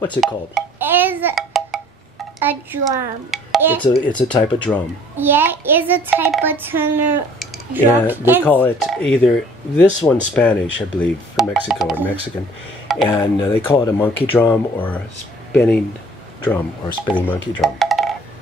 What's it called? is a drum. It, It's a it's a type of drum. yeah, is a type of drum. Yeah, they call it either this one's Spanish, I believe, from Mexico or Mexican, and uh, they call it a monkey drum or a spinning drum or spinning monkey drum.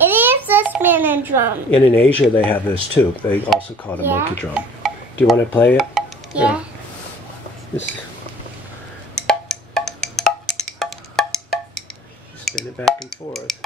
It is a spinning drum. And in Asia, they have this too. They also call it a Yeah. monkey drum. Do you want to play it? Yeah. This. Spin it back and forth.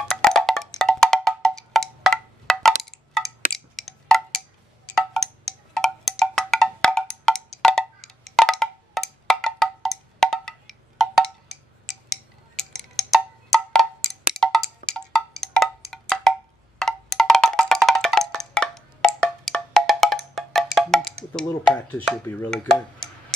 With a little practice, you'll be really good.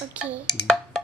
Okay. Mm-hmm.